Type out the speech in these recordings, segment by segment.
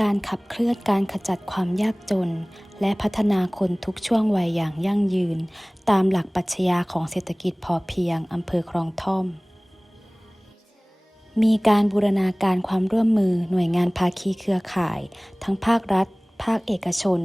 การขับเคลื่อนการขจัดความยากจน และพัฒนาคนทุกช่วงวัยอย่างยั่งยืน ตามหลักปรัชญาของเศรษฐกิจพอเพียงอำเภอคลองท่อม มีการบูรณาการความร่วมมือหน่วยงานภาคีเครือข่าย ทั้งภาครัฐ ภาคเอกชน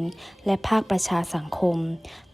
และภาคประชาสังคม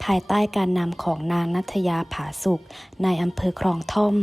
ภายใต้การนำของนางนัทยาผาสุขในอำเภอคลองท่อม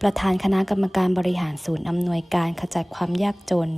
ประธานคณะกรรมการบริหารศูนย์อำนวยการขจัดความยากจน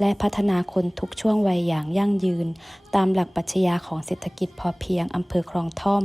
และพัฒนาคนทุกช่วงวัยอย่างยั่งยืน ตามหลักปรัชญาของเศรษฐกิจพอเพียงอำเภอคลองท่อม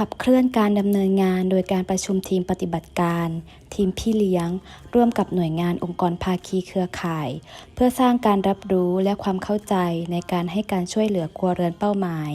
ขับเคลื่อนการดำเนินงานโดยการประชุมทีมปฏิบัติการ ทีมพี่เลี้ยง ร่วมกับหน่วยงานองค์กรภาคีเครือข่าย เพื่อสร้างการรับรู้และความเข้าใจในการให้การช่วยเหลือครัวเรือนเป้าหมาย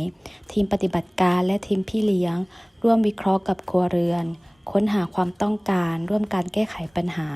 ทีมปฏิบัติการและทีมพี่เลี้ยง ร่วมวิเคราะห์กับครัวเรือน ค้นหาความต้องการ ร่วมการแก้ไขปัญหา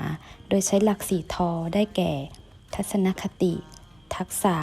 โดยใช้หลักสี่ทอได้แก่ ทัศนคติ ทักษะ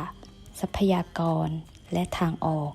ทรัพยากร และทางออก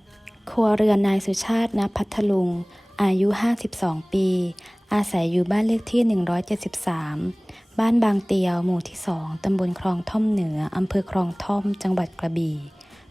ครัวเรือนนายสุชาติณพัทลุง อายุ 52 ปี อาศัยอยู่บ้านเลขที่ 173 บ้านบางเตียว หมู่ที่ 2 ตำบลคลองท่อมเหนือ อำเภอคลองท่อม จังหวัดกระบี่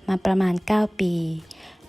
มาประมาณ 9 ปี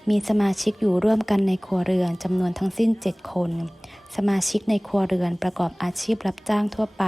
มีสมาชิกอยู่ร่วมกันในครัวเรือนจำนวนทั้งสิ้น 7 คน สมาชิกในครัวเรือนประกอบอาชีพรับจ้างทั่วไป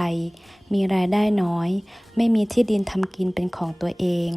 มีรายได้น้อย ไม่มีที่ดินทำกินเป็นของตัวเอง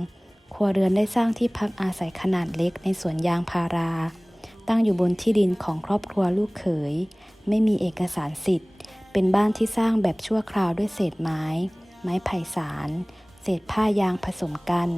ครัวเรือนได้สร้างที่พักอาศัยขนาดเล็กในสวนยางพารา ตั้งอยู่บนที่ดินของครอบครัวลูกเขย ไม่มีเอกสารสิทธิ์ เป็นบ้านที่สร้างแบบชั่วคราวด้วยเศษไม้ ไม้ไผ่สาร เศษผ้ายางผสมกัน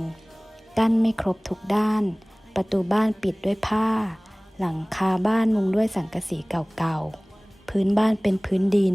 กั้นไม่ครบทุกด้าน ประตูบ้านปิดด้วยผ้า หลังคาบ้านมุงด้วยสังกะสีเก่าๆ พื้นบ้านเป็นพื้นดิน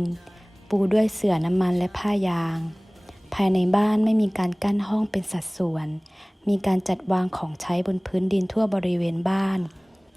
ปูด้วยเสื่อน้ำมันและผ้ายาง ภายในบ้านไม่มีการกั้นห้องเป็นสัดส่วน มีการจัดวางของใช้บนพื้นดินทั่วบริเวณบ้าน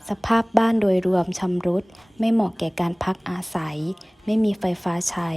สภาพบ้านโดยรวมชำรุด ไม่เหมาะแก่การพักอาศัย ไม่มีไฟฟ้าใช้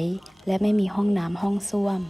และไม่มีห้องน้ำห้องส้วม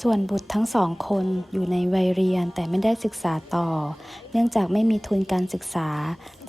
ส่วนบุตรทั้งสองคนอยู่ในวัยเรียนแต่ไม่ได้ศึกษาต่อ เนื่องจากไม่มีทุนการศึกษา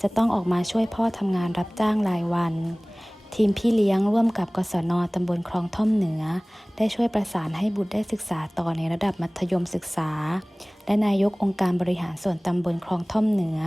จะต้องออกมาช่วยพ่อทำงานรับจ้างรายวัน ทีมพี่เลี้ยงร่วมกับกศนตำบลคลองท่อมเหนือ ได้ช่วยประสานให้บุตรได้ศึกษาต่อในระดับมัธยมศึกษา และนายกองค์การบริหารส่วนตำบลคลองท่อมเหนือ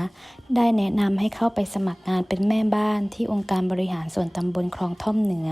ได้แนะนำให้เข้าไปสมัครงานเป็นแม่บ้านที่องค์การบริหารส่วนตำบลคลองท่อมเหนือ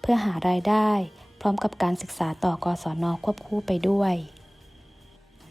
เพื่อหารายได้ พร้อมกับการศึกษาต่อกศนควบคู่ไปด้วย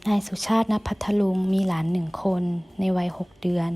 นายสุชาติณพัทลุงมีหลานหนึ่งคนในวัย 6 เดือน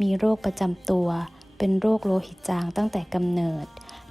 มีโรคประจำตัว เป็นโรคโลหิตจางตั้งแต่กำเนิด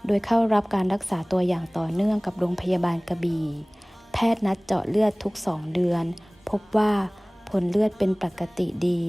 โดยเข้ารับการรักษาตัวอย่างต่อเนื่องกับโรงพยาบาลกระบี่ แพทย์นัดเจาะเลือดทุก2เดือน พบว่าผลเลือดเป็นปกติดี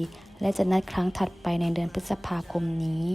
และจะนัดครั้งถัดไปในเดือนพฤษภาคมนี้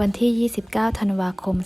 วันที่ 29 ธันวาคม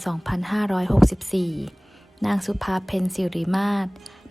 2564 นางสุภาเพนสิริมาศ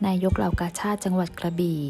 นายกเหล่ากาชาติจังหวัดกระบี่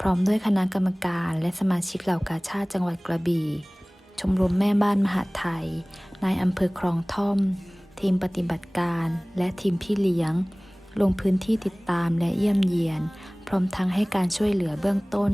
พร้อมด้วยคณะกรรมการและสมาชิกเหล่ากาชาติจังหวัดกระบี่ ชมรมแม่บ้านมหาไทย นายอำเภอคลองท่อม ทีมปฏิบัติการและทีมพี่เลี้ยง ลงพื้นที่ติดตามและเยี่ยมเยียน พร้อมทั้งให้การช่วยเหลือเบื้องต้น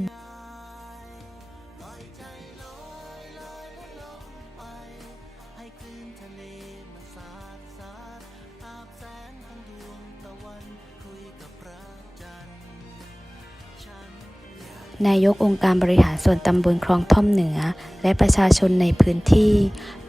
นายกองค์การบริหารส่วนตำบลคลองท่อมเหนือ และประชาชนในพื้นที่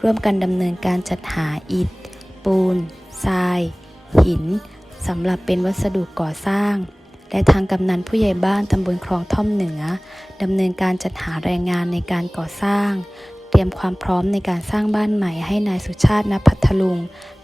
ร่วมกันดำเนินการจัดหาอิฐ ปูน ทราย หินสำหรับเป็นวัสดุก่อสร้าง และทางกำนันผู้ใหญ่บ้านตำบลคลองท่อมเหนือดำเนินการจัดหาแรงงานในการก่อสร้าง เตรียมความพร้อมในการสร้างบ้านใหม่ให้นายสุชาติณพัทลุง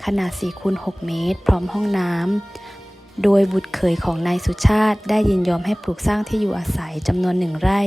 ขนาด4คูณ6เมตร พร้อมห้องน้ำ โดยบุตรเขยของนายสุชาติได้ยินยอมให้ปลูกสร้างที่อยู่อาศัยจำนวนหนึ่งไร่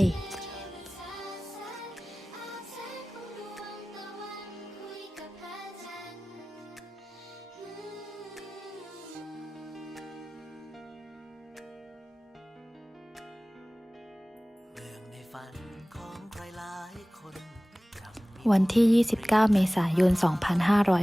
วันที่ 29 เมษายน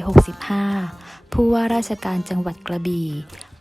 2565 ผู้ว่าราชการจังหวัดกระบี่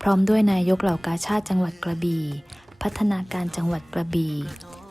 พร้อมด้วยนายกเหล่ากาชาติจังหวัดกระบี่ พัฒนาการจังหวัดกระบี่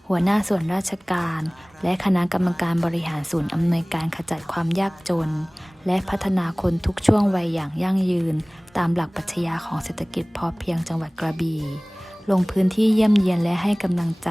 หัวหน้าส่วนราชการ และคณะกรรมการบริหารศูนย์อำนวยการขจัดความยากจน และพัฒนาคนทุกช่วงวัยอย่างยั่งยืน ตามหลักปรัชญาของเศรษฐกิจพอเพียงจังหวัดกระบี่ลงพื้นที่เยี่ยมเยียนและให้กำลังใจ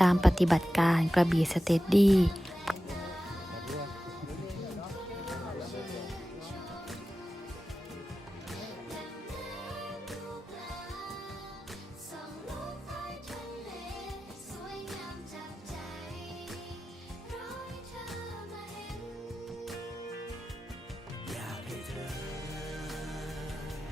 ตามปฏิบัติการกระบี่สเตดดี้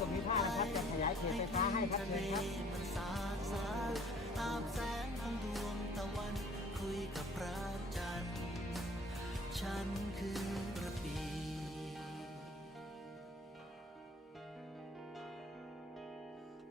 ส่วนมิภานะครับจะขยายเขตไฟฟ้าให้ครับเชิญครับมันสาสายตามแสงของดวงตะวัน คุยกับพระจันทร์ฉันคือกระปี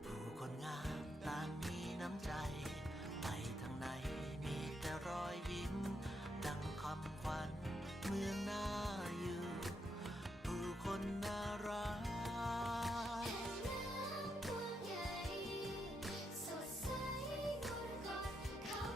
ผู้คนงามต่างมีน้ำใจ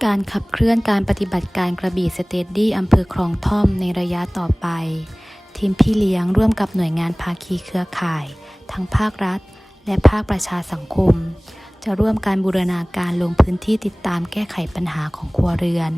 การขับเคลื่อนการปฏิบัติการกระบี่สเตดดี้อำเภอคลองท่อมในระยะต่อไป ทีมพี่เลี้ยงร่วมกับหน่วยงานภาคีเครือข่าย ทั้งภาครัฐ และภาคประชาสังคม จะร่วมการบูรณาการลงพื้นที่ติดตามแก้ไขปัญหาของครัวเรือน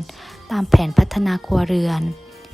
ตามแผนพัฒนาครัวเรือน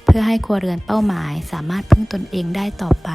เพื่อให้ครัวเรือนเป้าหมายสามารถพึ่งตนเองได้ต่อไป